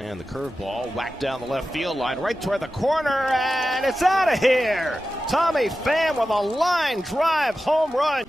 And the curveball whacked down the left field line right toward the corner, and it's out of here. Tommy Pham with a line drive home run.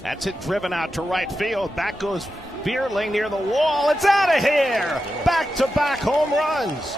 That's it driven out to right field. Back goes Vierling near the wall. It's out of here. Back to back home runs.